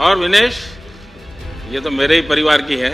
और विनेश, ये तो मेरे ही परिवार की है।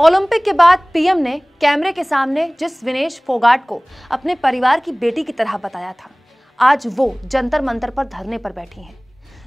ओलंपिक के बाद पीएम ने कैमरे के सामने जिस विनेश फोगाट को अपने परिवार की बेटी की तरह बताया था, आज वो जंतर मंतर पर धरने पर बैठी हैं।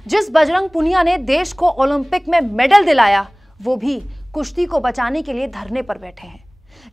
जिस बजरंग पुनिया ने देश को ओलंपिक में मेडल दिलाया, वो भी कुश्ती को बचाने के लिए धरने पर बैठे हैं।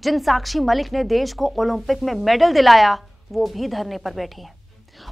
जिन साक्षी मलिक ने देश को ओलंपिक में मेडल दिलाया, वो भी धरने पर बैठी हैं।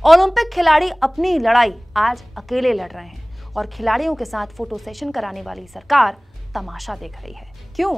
ओलंपिक खिलाड़ी अपनी लड़ाई आज अकेले लड़ रहे हैं और खिलाड़ियों के साथ फ़ोटो सेशन कराने वाली सरकार तमाशा देख रही है। क्यों?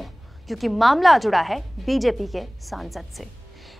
क्योंकि मामला जुड़ा है बीजेपी के सांसद से।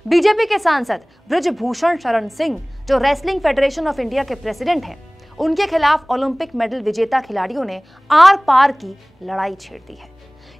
बीजेपी के सांसद ब्रजभूषण शरण सिंह, जो रेसलिंग फेडरेशन ऑफ़ इंडिया के प्रेसिडेंट हैं, उनके खिलाफ ओलंपिक मेडल विजेता खिलाड़ियों ने आर पार की लड़ाई छेड़ दी है।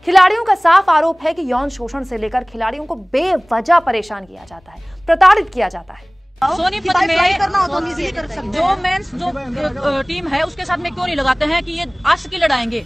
खिलाड़ियों का साफ़ आरोप है कि यौन शोषण से लेकर खिलाड़ियों को बेवजह परेशान किया जाता है, प्रताड़ित किया जाता है। सोनीपत में जो मेंस जो टीम है उसके साथ में क्यों नहीं लगाते हैं कि ये आशिकी लड़ाएँगे?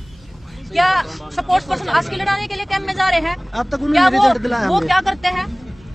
क्या सपोर्ट्स पर्सन आशिकी लड़ाने के लिए कैंप में जा रहे हैं? अब तक क्या वो वो क्या करते हैं?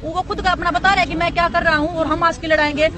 वो खुद का अपना बता रहे हैं कि मैं क्या कर रहा हूँ और हम आज आशिकी लड़ाएँगे।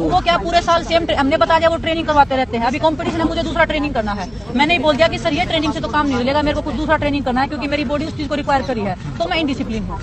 वो क्या पूरे साल सेम हमने बता दिया वो ट्रेनिंग करवाते रहते हैं। अभी कंपटीशन है मुझे दूसरा ट्रेनिंग करना है। मैंने ही बोल दिया कि सर ये ट्रेनिंग से तो काम नहीं मिलेगा मेरे को कुछ दूसरा ट्रेनिंग करना है क्योंकि मेरी बॉडी उस चीज़ को रिक्वायर करी है। तो मैं इनडिसिप्लिन हूँ।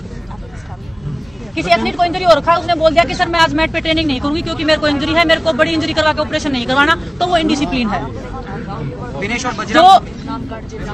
किसी एथलीट को इंजरी हो रखा है उसने बोल दिया कि सर मैं आज मैट पे ट्रेनिंग नहीं करूँगी क्योंकि मेरे को इंजरी है मेरे को बड़ी इंजरी करवा के ऑपरेशन नहीं करवाना तो वो इनडिसिप्लिन है। जो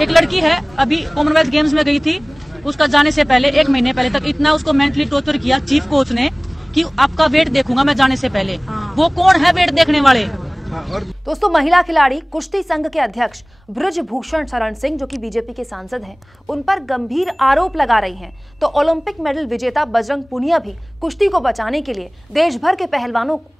एक लड़की है अभी कॉमनवेल्थ गेम्स में गई थी उसका जाने से पहले एक महीने पहले तक इतना उसको मेंटली टॉर्चर किया चीफ कोच ने कि आपका वेट देखूँगा मैं जाने से पहले। वो कौन है वेट देखने वाले? दोस्तों महिला खिलाड़ी कुश्ती संघ के अध्यक्ष ब्रजभूषण शरण सिंह जो कि बीजेपी के सांसद हैं उन पर गंभीर आरोप लगा रही हैं। तो ओलंपिक मेडल विजेता बजरंग पुनिया भी कुश्ती को बचाने के लिए देश भर के पहलवानों को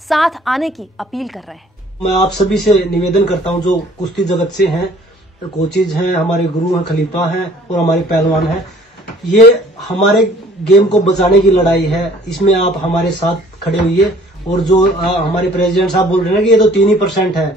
साथ आने की अपील कर रहे हैं। मैं आप सभी से निवेदन करता हूँ जो कुश्ती जगत से हैं कोचिज हैं हमारे गुरु हैं खलीफा हैं और हमारे पहलवान हैं ये हमारे गेम को बचाने की लड़ाई है। इसमें आप हमारे साथ खड़े हुए और जो अ, हमारे प्रेसिडेंट साहब बोल रहे हैं कि ये तो तीन ही परसेंट है।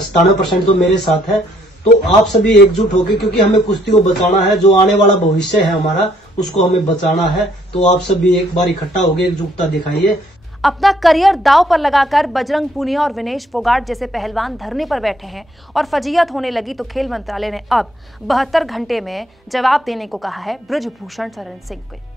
सतानवे परसेंट तो मेरे साथ है। तो आप सभी एकजुट होकर क्योंकि हमें कुश्ती को बचाना है जो आने वाला भविष्य है हमारा उसको हमें बचाना है। तो आप सभी एक बार इकट्ठा होकर एकजुटता दिखाइए। अपना करियर दाव पर लगाकर बजरंग पुनिया और विनेश फोगाट जैसे पहलवान धरने पर बैठे हैं और फजीयत होने लगी तो खेल मंत्रालय ने अब बहत्तर घंटे में जवाब देने को कहा है ब्रजभूषण शरण सिंह को।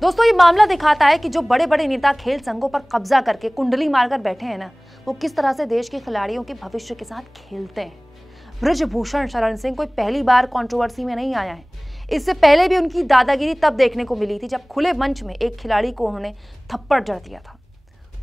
दोस्तों, ये मामला दिखाता है कि जो बड़े बड़े नेता खेल संघों पर कब्जा करके कुंडली मारकर बैठे हैं ना, वो किस तरह से देश के खिलाड़ियों के भविष्य के साथ खेलते हैं। ब्रजभूषण शरण सिंह कोई पहली बार कंट्रोवर्सी में नहीं आया है। इससे पहले भी उनकी दादागिरी तब देखने को मिली थी जब खुले मंच में एक खिलाड़ी को उन्होंने थप्पड़ जड़ दिया था।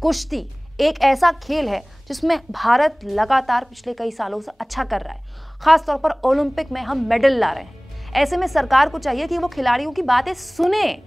कुश्ती एक ऐसा खेल है जिसमें भारत लगातार पिछले कई सालों से अच्छा कर रहा है। खासतौर पर ओलंपिक में हम मेडल ला रहे हैं। ऐसे में सरकार को चाहिए कि वो खिलाड़ियों की बातें सुने।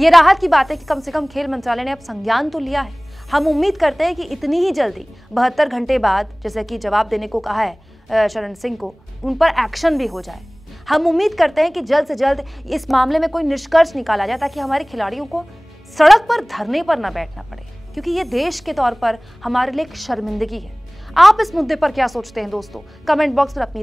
ये राहत की बात है कि कम से कम खेल मंत्रालय ने अब संज्ञान तो लिया है। हम उम्मीद करते हैं कि इतनी ही जल्दी, बहत्तर घंटे बाद, जैसे कि जवाब देने को कहा है शरण सिंह को, उन पर एक्शन भी हो जाए। हम उम्मीद करते हैं कि जल्द से जल्द इस मामले में कोई निष्कर्ष निकाला जाए ताकि हमारे खिलाड़ियों को सड़क पर धरने पर न बैठना पड़े, क्योंकि ये देश के तौर पर हमारे लिए एक शर्मिंदगी है। आप इस मुद्दे पर क्या सोचते हैं दोस्तों? कमेंट बॉक्स पर अपनी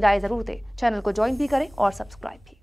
राय ज़रूर दें। चैनल को ज्वाइन भी करें और सब्सक्राइब भी।